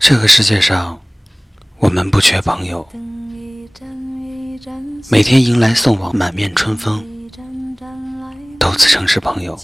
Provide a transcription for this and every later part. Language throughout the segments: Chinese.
这个世界上，我们不缺朋友。每天迎来送往，满面春风，都自称是朋友。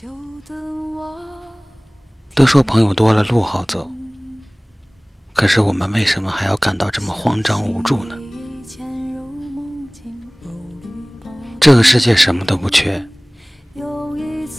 都说朋友多了路好走，可是我们为什么还要感到这么慌张无助呢？这个世界什么都不缺，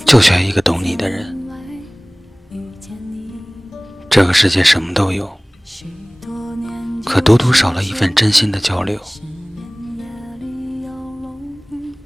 就缺一个懂你的人。这个世界什么都有。可独独少了一份真心的交流。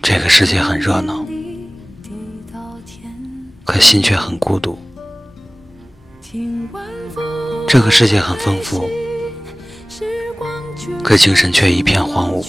这个世界很热闹，可心却很孤独。这个世界很丰富，可精神却一片荒芜。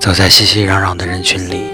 走在熙熙攘攘的人群里，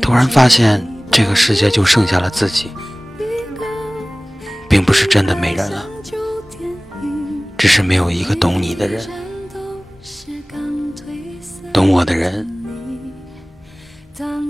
突然发现这个世界就剩下了自己，并不是真的没人了。只是没有一个懂你的人，懂我的人，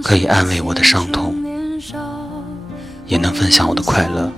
可以安慰我的伤痛，也能分享我的快乐。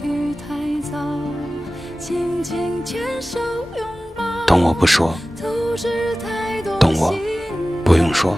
懂我不说，懂我不用说。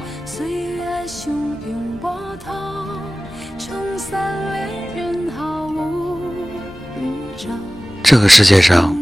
这个世界上。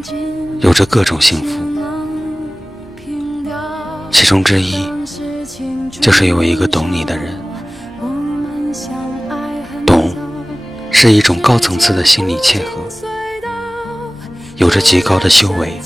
有着各种幸福，其中之一就是有一个懂你的人。是一种高层次的心理契合。有着极高的修为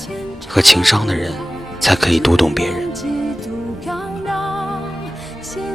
和情商的人，才可以读懂别人。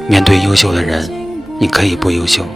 面对优秀的人，你可以不优秀，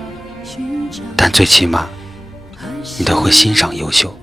但最起码，你都会欣赏优秀。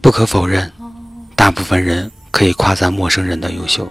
不可否认，大部分人可以夸赞陌生人的优秀，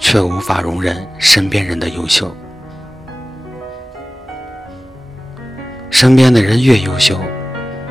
却无法容忍身边人的优秀。身边的人越优秀，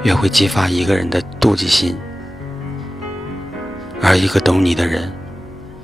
越会激发一个人的妒忌心，而一个懂你的人，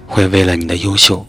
会为了你的优秀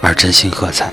而真心喝彩。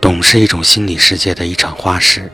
懂是一种心理世界的一场花式，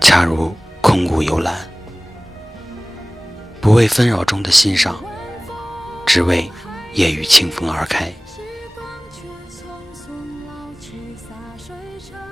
恰如。空谷幽兰，不为纷扰中的欣赏，只为夜雨清风而开。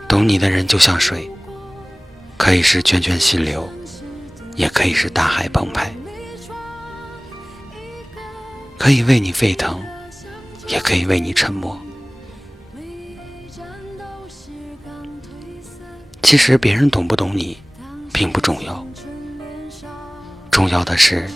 懂你的人就像水，可以是涓涓细流，也可以是大海澎湃；可以为你沸腾，也可以为你沉默。其实别人懂不懂你？并不重要，重要的是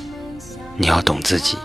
你要懂自己。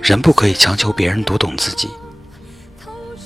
人不可以强求别人读懂自己，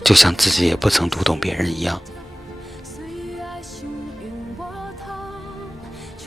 就像自己也不曾读懂别人一样。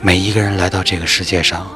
每一个人来到这个世界上，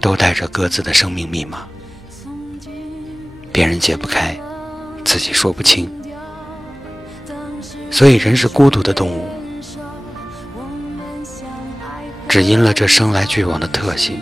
都带着各自的生命密码，别人解不开，自己说不清，所以人是孤独的动物。只因了这生来俱往的特性，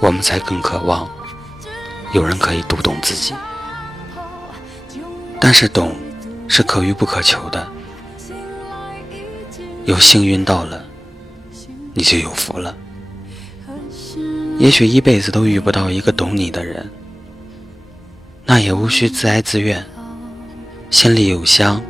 我们才更渴望有人可以读懂自己。但是懂是可遇不可求的，有幸运到了，你就有福了。也许一辈子都遇不到一个懂你的人，那也无需自哀自怨，心里有香，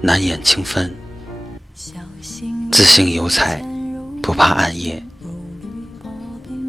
难掩清芬，自信有彩。不怕暗夜，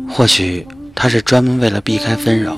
或许他是专门为了避开纷扰，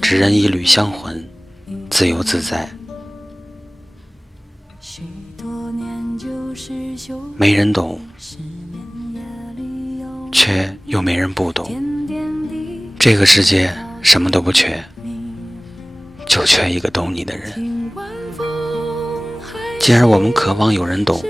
只认一缕香魂，自由自在。没人懂，却又没人不懂。这个世界什么都不缺，就缺一个懂你的人。既然我们渴望有人懂，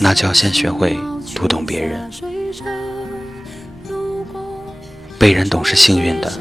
那就要先学会。读懂别人，被人懂是幸运的，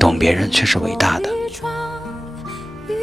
懂别人却是伟大的。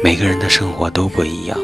每个人的生活都不一样，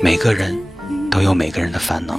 每个人都有每个人的烦恼。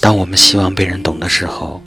当我们希望被人懂的时候，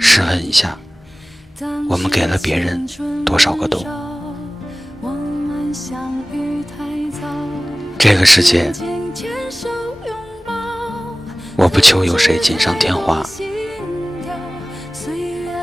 试问一下，我们给了别人多少个懂？这个世界，我不求有谁锦上添花，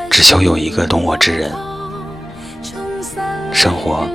只求有一个懂我之人，生活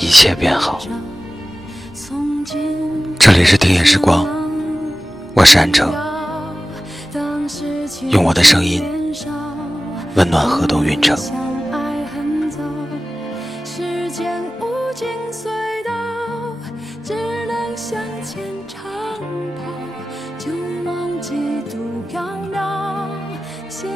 一切变好。这里是听夜时光，我是安城，用我的声音温暖河东运城。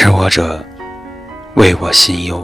知我者，谓我心忧；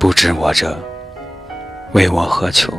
不知我者，谓我何求？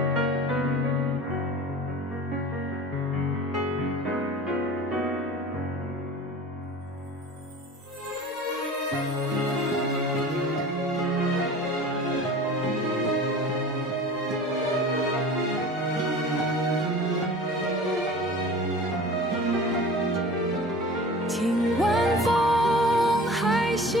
听晚风还行，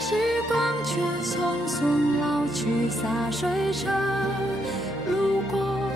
时光却匆匆老去，洒水车路过，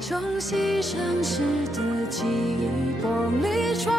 冲洗城市的记忆，玻璃窗，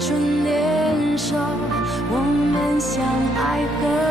青春年少，我们相爱恨